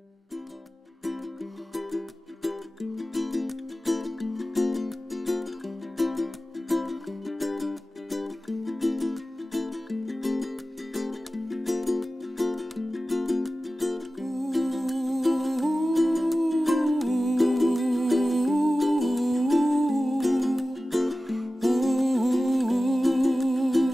Ooh,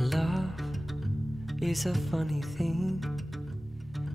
Love is a funny thing.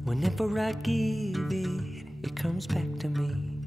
Whenever I give it, it comes back to me.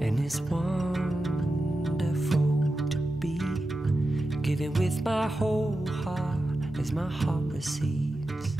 And it's wonderful to be giving with my whole heart as my heart receives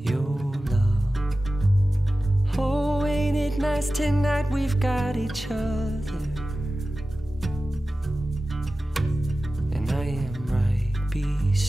your love. Oh, ain't it nice tonight? We've got each other.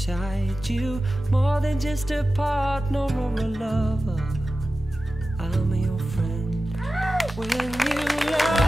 Beside you, more than just a partner or a lover. I'm your friend. When you love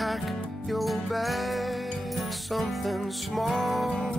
pack your bag, something small.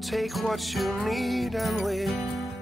Take what you need and we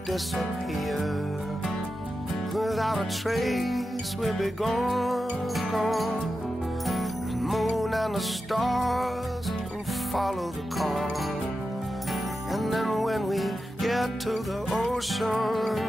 disappear. Without a trace, we'll be gone, gone. The moon and the stars will follow the car. And then when we get to the ocean,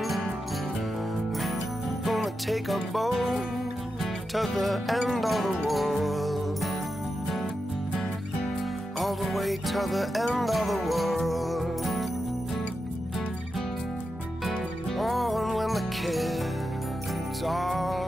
we're gonna take a boat other end of the world. All the way to the end of the world. Oh, and when the kids are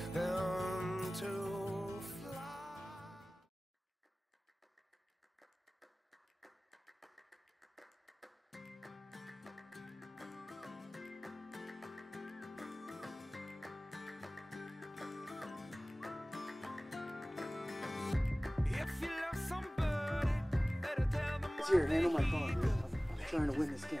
here, handle oh my phone, dude. I'm trying to win this game.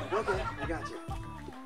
Like, okay, I got you.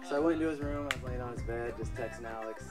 So I went into his room, I was laying on his bed, just texting Alex.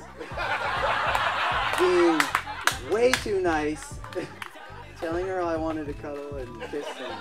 Being way too nice. telling her I wanted to cuddle and kiss and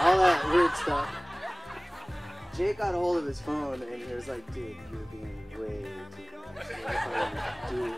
all that weird stuff. Jake got a hold of his phone and he was like, dude, you're being way too nice. Dude.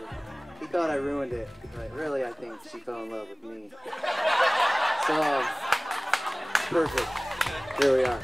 He thought I ruined it, but really I think she fell in love with me. So, perfect. Here we are.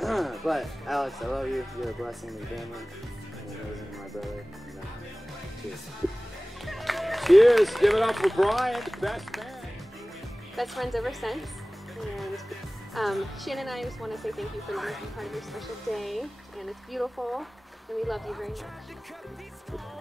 but Alex, I love you. You're a blessing to the family. You're amazing, my brother. And, uh, cheers. Cheers. Give it up for Brian, best man. Best friends ever since. And um, Shannon and I just want to say thank you for letting us be part of your special day. And it's beautiful. And we love you very much.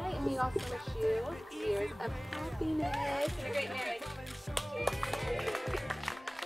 Right, and we also wish you years of happiness and a great marriage.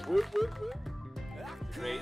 Whoop, whoop, whoop. Great,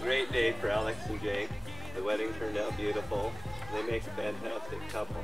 great day for Alex and Jake. The wedding turned out beautiful. They make a fantastic couple.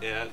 Yeah.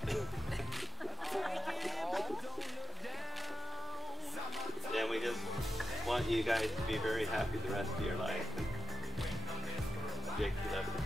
and we just want you guys to be very happy the rest of your life. Jake, you love you.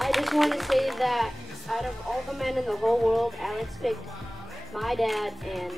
I just want to say that out of all the men in the whole world, Alex picked my dad, and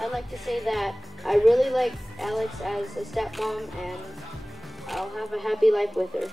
I'd like to say that I really like Alex as a stepmom, and I'll have a happy life with her.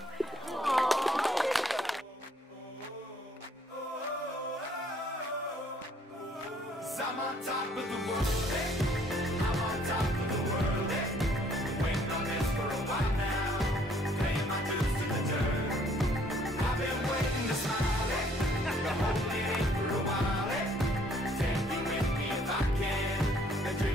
It's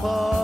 to